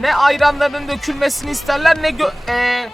ne ayranların dökülmesini isterler ne gö... Ee,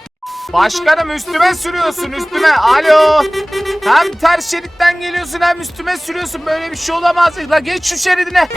Başkanım üstüme sürüyorsun üstüme. Alo. Hem ters şeritten geliyorsun hem üstüme sürüyorsun. Böyle bir şey olamaz. La geç şu şeridine.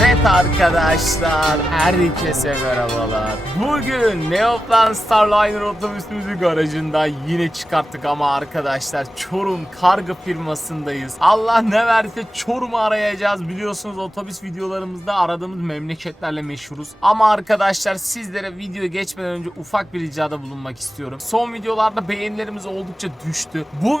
Evet arkadaşlar, herkese merhabalar. Bugün Neoplan Starliner otobüsümüzü garajından yine çıkarttık ama arkadaşlar Çorum kargo firmasındayız. Allah ne verse Çorum'u arayacağız. Biliyorsunuz otobüs videolarımızda aradığımız memleketlerle meşhuruz. Ama arkadaşlar sizlere video geçmeden önce ufak bir ricada bulunmak istiyorum. Son videolarda beğenilerimiz oldukça düştü. Bu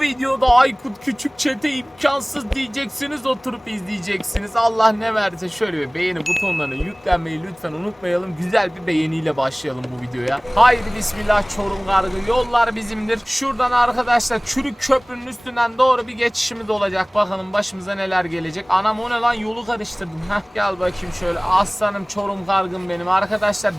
videoda Aykut Küçük Çete imkansız diyeceksiniz oturup izleyeceksiniz. Allah ne verse şöyle bir beğeni butonlarına yüklenmeyi lütfen unutmayalım. Güzel bir beğeniyle başlayalım bu videoya. Haydi bismillah Çorum Kargı yollar bizimdir. Şuradan arkadaşlar Çürük Köprünün üstünden doğru bir geçişimiz olacak. Bakalım başımıza neler gelecek. Anam o ne lan yolu karıştırdım. Heh gel bakayım şöyle. Aslanım Çorum Kargım benim. Arkadaşlar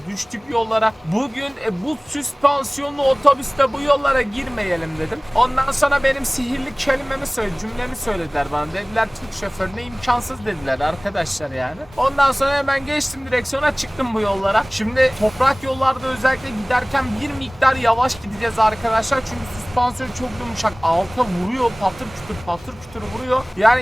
düştük yollara. Bugün e, bu süspansiyonlu otobüste bu yollara girmeyelim dedim. Ondan sonra benim sihirli kelimemi söyle, cümlemi söylediler bana. Dediler Türk şoförüne imkansız dediler arkadaşlar yani. Ondan sonra hemen geçtim direksiyona çıktım bu yollara. Şimdi toprak yollarda özellikle giderken bir miktar yavaş gideceğiz arkadaşlar. Çünkü süspansiyon çok yumuşak. Alta vuruyor patır kütür patır kütür vuruyor. Yani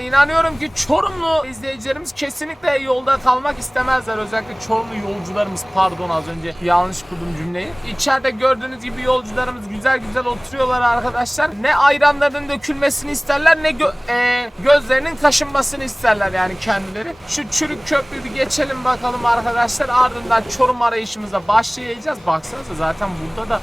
inanıyorum ki Çorumlu izleyicilerimiz kesinlikle yolda kalmak istemezler. Özellikle Çorumlu yolcularımız pardon az önce yanlış kurdum cümleyi. İçeride gördüğünüz gibi yolcularımız güzel güzel oturuyorlar arkadaşlar. Ne ayranların dökülmesini isterler ne gö- e, gözlerinin kaşınmasını isterler yani kendileri. Şu çürük köprüyü bir geçelim bakalım arkadaşlar. Ardından Çorum arayışımıza başlayacağız. Baksanıza zaten burada da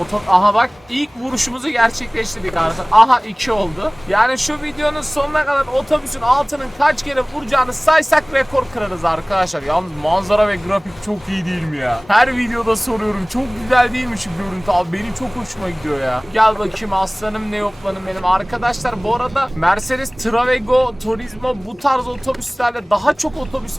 oto... Aha bak ilk vuruşumuzu gerçekleştirdik arkadaşlar. Aha iki oldu. Yani şu videonun sonuna kadar otobüsün altının kaç kere vuracağını saysak rekor kırarız arkadaşlar. Yalnız manzara ve grafik çok iyi değil mi ya? Her videoda soruyorum. Çok güzel değil mi şu görüntü abi? Benim çok hoşuma gidiyor ya. Gel bakayım aslanım ne yoplanım benim. Arkadaşlar bu arada Mercedes Travego, Turismo bu tarz otobüslerle daha çok otobüs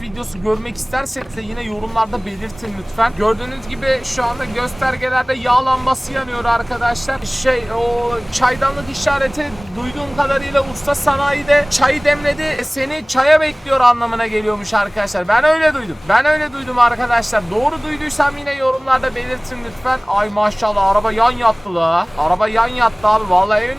videosu görmek isterseniz de yine yorumlarda belirtin lütfen. Gördüğünüz gibi şu anda göstergelerde yağ lambası yanıyor arkadaşlar. Şey o çaydanlık işareti duyduğum kadarıyla usta sanayide çayı demledi e, seni çaya bekliyor anlamına geliyormuş arkadaşlar. Ben öyle duydum. Ben öyle duydum arkadaşlar. Doğru duyduysam yine yorumlarda belirtin lütfen. Ay maşallah araba yan yattı la. Araba yan yattı abi. Vallahi en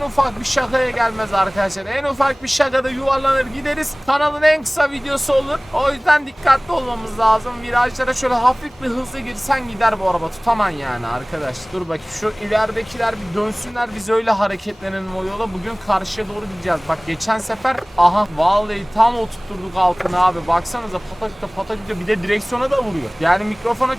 ufak bir şakaya gelmez arkadaşlar. En ufak bir şakada yuvarlanır gideriz. Kanalın en kısa videosu olur. O yüzden dikkatli olmamız lazım. Virajlara şöyle hafif bir hızlı girsen gider bu araba. Tutaman yani arkadaş. Dur bakayım şu ileridekiler bir dönsünler. Öyle hareketlenelim o yola. Bugün karşıya doğru gideceğiz. Bak geçen sefer aha vallahi tam oturtturduk altına abi. Baksanıza pataküte pataküte bir de direksiyona da vuruyor. Yani mikrofona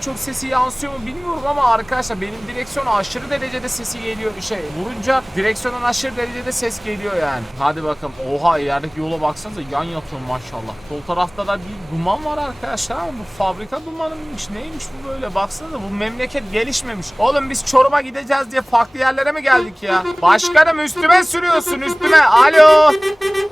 çok sesi yansıyor mu bilmiyorum ama arkadaşlar benim direksiyona aşırı derecede sesi geliyor. Şey vurunca direksiyonun aşırı derecede ses geliyor yani. Hadi bakalım. Oha ilerideki yola baksanıza yan yatıyor maşallah. Sol tarafta da bir duman var arkadaşlar ama bu fabrika dumanı mıymış neymiş bu böyle baksanıza bu memleket gelişmemiş. Oğlum biz Çorum'a gideceğiz diye farklı yerlere mi geldik ya? Başkanım üstüme sürüyorsun üstüme. Alo.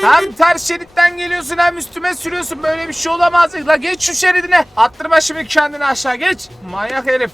Hem ters şeritten geliyorsun hem üstüme sürüyorsun. Böyle bir şey olamaz. La geç şu şeridine. Attırma şimdi kendini aşağı geç. Manyak herif.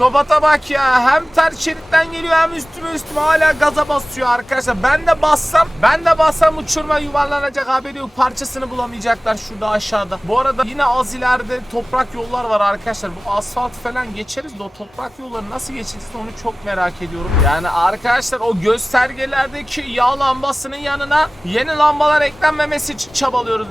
Psikopata bak ya. Hem ters şeritten geliyor hem üstüme üstüme hala gaza basıyor arkadaşlar. Ben de bassam, ben de bassam uçurma yuvarlanacak haberi yok. Parçasını bulamayacaklar şurada aşağıda. Bu arada yine az ileride toprak yollar var arkadaşlar. Bu asfalt falan geçeriz de o toprak yolları nasıl geçeceğiz onu çok merak ediyorum. Yani arkadaşlar o göstergelerdeki yağ lambasının yanına yeni lambalar eklenmemesi için çabalıyoruz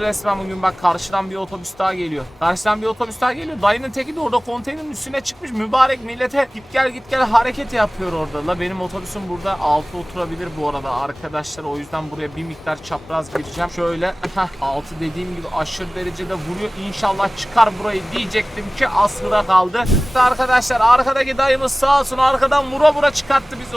resmen bugün. Bak karşıdan bir otobüs daha geliyor. Karşıdan bir otobüs daha geliyor. Dayının teki de orada konteynerin üstüne çıkmış. Mübarek millete git gel git gel hareket yapıyor orada. La benim otobüsüm burada altı oturabilir bu arada arkadaşlar. O yüzden buraya bir miktar çapraz gireceğim. Şöyle altı dediğim gibi aşırı derecede vuruyor. İnşallah çıkar burayı diyecektim ki aslıda kaldı. Arkadaşlar arkadaki dayımız sağ olsun arkadan vura vura çıkarttı bizi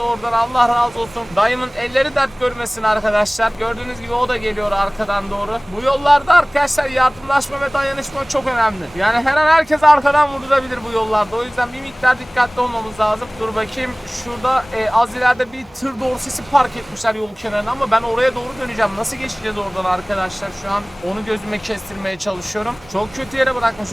oradan. Allah razı olsun. Dayımın elleri dert görmesin arkadaşlar. Gördüğünüz gibi o da geliyor arkadan doğru. Bu yollarda arkadaşlar yardımlaşma ve dayanışma çok önemli. Yani her an herkes arkadan vurdurabilir bu yollarda. O yüzden bir miktar dikkat dikkatli olmamız lazım. Dur bakayım şurada e, az ileride bir tır dorsesi park etmişler yol kenarına ama ben oraya doğru döneceğim. Nasıl geçeceğiz oradan arkadaşlar? Şu an onu gözüme kestirmeye çalışıyorum. Çok kötü yere bırakmış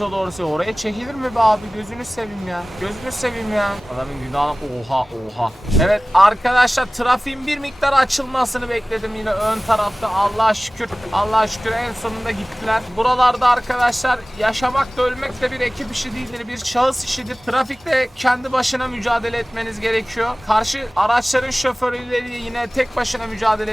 o dorseyi. Oraya çekilir mi be abi? Gözünü seveyim ya. Gözünü seveyim ya. Adamın günahı oha oha. Evet arkadaşlar trafiğin bir miktar açılmasını bekledim yine ön tarafta. Allah'a şükür. Allah'a şükür en sonunda gittiler. Buralarda arkadaşlar yaşamak da ölmek de bir ekip işi değildir. Bir şahıs işidir. Trafikte kendi başına mücadele etmeniz gerekiyor. Karşı araçların şoförleriyle yine tek başına mücadele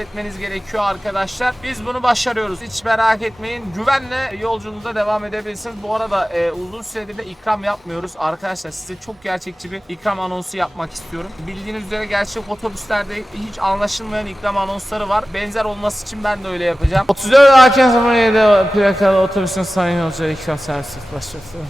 etmeniz gerekiyor arkadaşlar. Biz bunu başarıyoruz. Hiç merak etmeyin. Güvenle yolculuğunuza devam edebilirsiniz. Bu arada e, uzun süredir de ikram yapmıyoruz. Arkadaşlar size çok gerçekçi bir ikram anonsu yapmak istiyorum. Bildiğiniz üzere gerçek otobüslerde hiç anlaşılmayan ikram anonsları var. Benzer olması için ben de öyle yapacağım. 34 Hakan 07 plakalı otobüsün sayın yolcuları ikram servisi başlasın.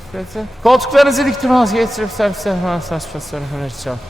Koltuklarınızı dik durmanız getirip pasörü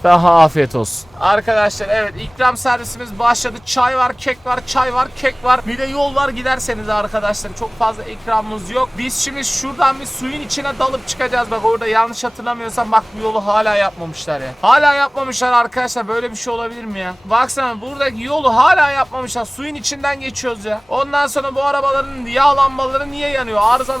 Daha afiyet olsun. Arkadaşlar evet ikram servisimiz başladı. Çay var, kek var, çay var, kek var. Bir de yol var giderseniz arkadaşlar. Çok fazla ikramımız yok. Biz şimdi şuradan bir suyun içine dalıp çıkacağız. Bak orada yanlış hatırlamıyorsam bak bu yolu hala yapmamışlar ya. Hala yapmamışlar arkadaşlar. Böyle bir şey olabilir mi ya? Baksana buradaki yolu hala yapmamışlar. Suyun içinden geçiyoruz ya. Ondan sonra bu arabaların yağ lambaları niye yanıyor? Arıza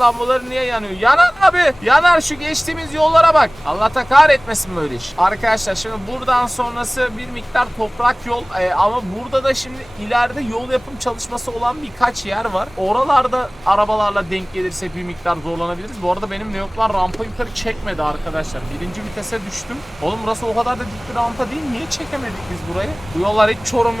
lambaları niye yanıyor? Yanar abi. Yanar şu geçtiğimiz yollara bak. Allah ta kahretmesin böyle iş. Arkadaşlar şimdi buradan sonrası bir miktar toprak yol Ee, ama burada da şimdi ileride yol yapım çalışması olan birkaç yer var. Oralarda arabalarla denk gelirse bir miktar zorlanabiliriz. Bu arada benim Neoplan rampa yukarı çekmedi arkadaşlar. Birinci vitese düştüm. Oğlum burası o kadar da dik bir rampa değil. Niye çekemedik biz burayı? Bu yollar hiç Çorum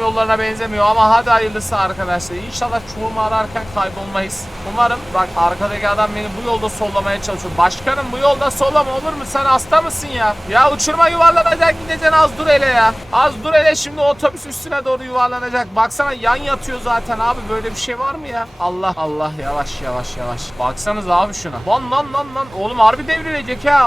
yollarına benzemiyor ama hadi hayırlısı arkadaşlar. İnşallah Çorum'u ararken kaybolmayız. Umarım bak arkadaki adam beni bu yolda sollamaya çalışıyor. Başkanım bu yolda sollama olur mu? Sen hasta mısın ya? Ya uçurma yuvarlanacak gideceksin az dur hele ya. Az dur hele şimdi otobüs üstüne doğru yuvarlanacak. Baksana yan yatıyor zaten abi böyle bir şey var mı ya? Allah Allah yavaş yavaş yavaş. Baksanız abi şuna. Lan lan lan lan. Oğlum harbi devrilecek ya.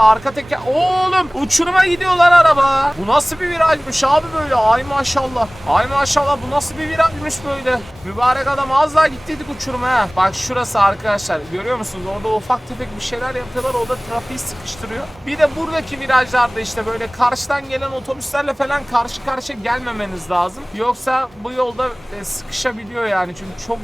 Arka teker. Oğlum uçuruma gidiyorlar araba. Bu nasıl bir virajmış abi böyle? Ay maşallah. Ay maşallah bu nasıl bir virajmış böyle? Mübarek adam az daha gittiydik uçuruma ha. Bak şurası arkadaşlar. Görüyor musunuz? Orada ufak tefek bir şeyler yapıyorlar. O da trafiği sıkıştırıyor. Bir de buradaki virajlarda işte böyle karşıdan gelen otobüslerle falan karşı karşıya gelmemeniz lazım. Yoksa bu yolda e, sıkışabiliyor yani. Çünkü çok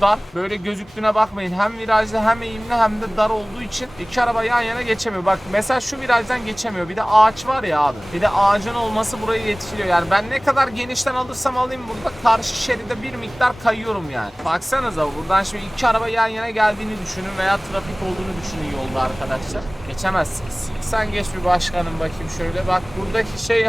dar. Böyle gözüktüğüne bakmayın. Hem virajlı hem eğimli hem de dar olduğu için iki araba yan yana geçemiyor. Bak mesela şu virajdan geçemiyor. Bir de ağaç var ya abi. Bir de ağacın olması burayı etkiliyor. Yani ben ne kadar genişten alırsam alayım burada karşı şeride bir miktar kayıyorum yani. Baksanıza buradan şimdi iki araba yan yana geldiğini düşünün veya trafik olduğunu düşünün yolda arkadaşlar. Geçemezsiniz. Sen geç bir başkanım bakayım şöyle. Bak buradaki şeyi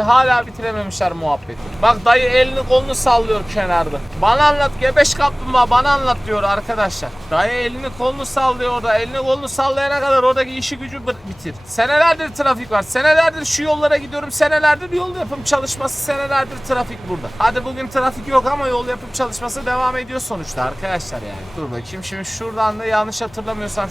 hala bitirememişler muhabbeti. Bak dayı elini kolunu sallıyor kenarda. Bana anlat gebeş kaplumbağa bana anlat diyor arkadaşlar. Dayı elini kolunu sallıyor orada. Elini kolunu sallayana kadar oradaki işi gücü bitir. Senelerdir trafik var. Senelerdir şu yollara gidiyorum. Senelerdir yol yapım çalışması. Senelerdir trafik burada. Hadi bugün trafik yok ama yol yapım çalışması devam ediyor sonuçta arkadaşlar yani. Dur bakayım şimdi şuradan da yanlış hatırlamıyorsam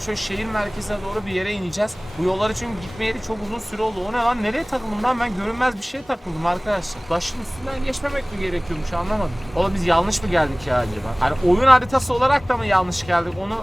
şöyle şehir merkezine doğru bir yere ineceğiz. Bu yolları çünkü gitmeyeli çok uzun süre oldu. O ne lan nereye takıldım lan ben görünmez bir şeye takıldım arkadaşlar. Başın üstünden geçmemek mi gerekiyormuş anlamadım. Oğlum biz yanlış mı geldik ya acaba? Hani oyun haritası olarak da mı yanlış geldik onu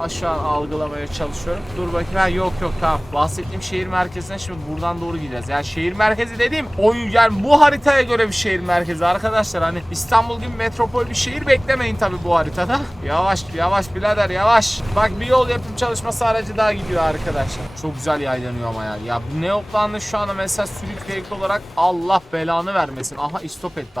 aşağı algılamaya çalışıyorum. Dur bakayım ha yok yok tamam. Bahsettiğim şehir merkezine şimdi buradan doğru gideceğiz. Yani şehir merkezi dediğim oyun yani bu haritaya göre bir şehir merkezi arkadaşlar. Hani İstanbul gibi metropol bir şehir beklemeyin tabi bu haritada. Yavaş yavaş birader yavaş. Bak bir yol yapım çalışması aracı daha gidiyor arkadaşlar. Çok güzel yaylanıyor ama ya. Ya bu ne yoklandı şu anda mesela sürükleyici olarak Allah belanı vermesin. Aha istop etti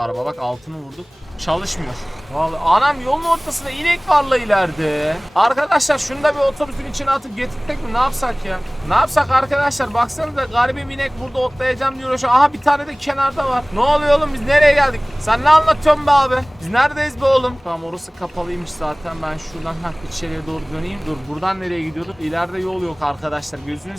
araba bak altını vurduk. Çalışmıyor. Vallahi anam yolun ortasında inek var la ileride. Arkadaşlar şunu da bir otobüsün içine atıp getirtek mi ne yapsak ya? Ne yapsak arkadaşlar baksanıza garibim inek burada otlayacağım diyor. Şu aha bir tane de kenarda var. Ne oluyor oğlum biz nereye geldik? Sen ne anlatıyorsun be abi? Biz neredeyiz be oğlum? Tamam orası kapalıymış zaten ben şuradan heh, içeriye doğru döneyim. Dur buradan nereye gidiyorduk? İleride yol yok arkadaşlar. Gözünü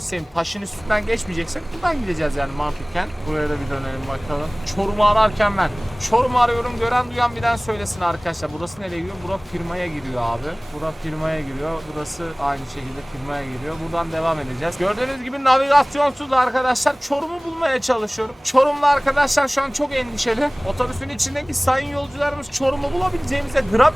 seveyim. Taşın üstünden geçmeyeceksek buradan gideceğiz yani mantıken. Buraya da bir dönelim bakalım. Çorum'u ararken ben. Çorum'u arıyorum gören duyan bilen bilen söylesin arkadaşlar. Burası nereye giriyor? Bura firmaya giriyor abi. Bura firmaya giriyor. Burası aynı şekilde firmaya giriyor. Buradan devam edeceğiz. Gördüğünüz gibi navigasyonsuz arkadaşlar Çorum'u bulmaya çalışıyorum. Çorum'da arkadaşlar şu an çok endişeli. Otobüsün içindeki sayın yolcularımız Çorum'u bulabileceğimize gram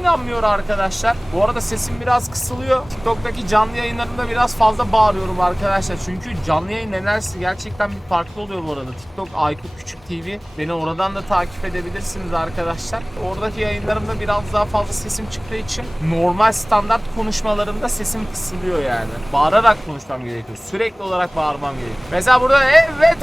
inanmıyor arkadaşlar. Bu arada sesim biraz kısılıyor. TikTok'taki canlı yayınlarımda biraz fazla bağırıyorum arkadaşlar. Çünkü canlı yayın enerjisi gerçekten bir farklı oluyor bu arada. TikTok Aykut Küçük TV. Beni oradan da takip edebilirsiniz arkadaşlar. Oradaki yayınlarımda biraz daha fazla sesim çıktığı için normal standart konuşmalarımda sesim kısılıyor yani. Bağırarak konuşmam gerekiyor. Sürekli olarak bağırmam gerekiyor. Mesela burada evet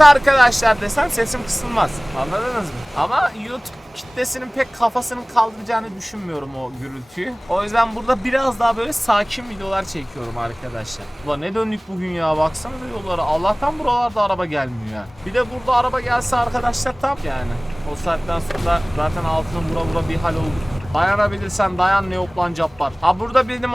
arkadaşlar desem sesim kısılmaz. Anladınız mı? Ama YouTube kitlesinin pek kafasının kaldıracağını düşünmüyorum o gürültüyü. O yüzden burada biraz daha böyle sakin videolar çekiyorum arkadaşlar. Ulan ne döndük bugün ya baksana da yollara. Allah'tan buralarda araba gelmiyor ya. Bir de burada araba gelse arkadaşlar tam yani. O saatten sonra zaten altına vura vura bir hal olduk. Dayanabilirsen dayan Neoplan Cabbar. Ha burada benim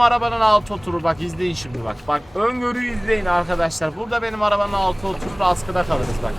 arabanın altı oturur bak izleyin şimdi bak. Bak öngörüyü izleyin arkadaşlar. Burada benim arabanın altı oturur askıda kalırız bak.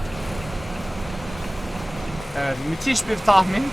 Evet müthiş bir tahmin.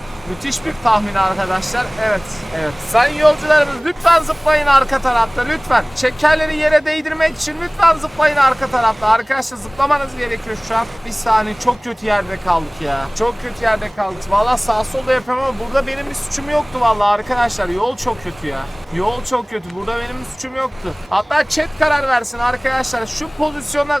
Müthiş bir tahmin arkadaşlar. Evet, evet. Sayın yolcularımız lütfen zıplayın arka tarafta lütfen. Şekerleri yere değdirmek için lütfen zıplayın arka tarafta. Arkadaşlar zıplamanız gerekiyor şu an. Bir saniye çok kötü yerde kaldık ya. Çok kötü yerde kaldık. Valla sağ solda yapıyorum ama burada benim bir suçum yoktu valla arkadaşlar. Yol çok kötü ya. Yol çok kötü. Burada benim suçum yoktu. Hatta chat karar versin arkadaşlar. Şu pozisyonda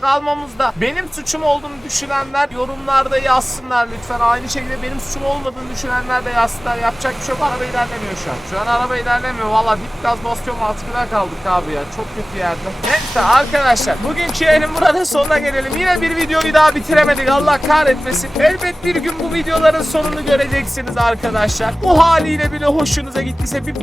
kalmamızda benim suçum olduğunu düşünenler yorumlarda yazsınlar lütfen. Aynı şekilde benim suçum olmadığını düşünenler de yazsınlar. Yapacak bir şey yok. Araba ilerlemiyor şu an. Şu an araba ilerlemiyor. Valla dip gaz basıyorum askıda kaldık abi ya. Çok kötü yerde. Neyse arkadaşlar. Bugünkü yayının burada sonuna gelelim. Yine bir videoyu daha bitiremedik. Allah kahretmesin. Elbet bir gün bu videoların sonunu göreceksiniz arkadaşlar. Bu haliyle bile hoşunuza gittiyse bir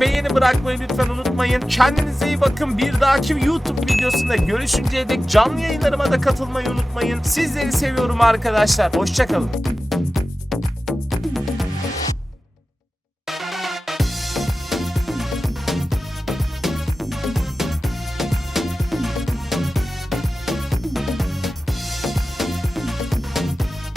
beğeni bırakmayı lütfen unutmayın. Kendinize iyi bakın. Bir dahaki YouTube videosunda görüşünceye dek canlı yayınlarıma da katılmayı unutmayın. Sizleri seviyorum arkadaşlar. Hoşçakalın.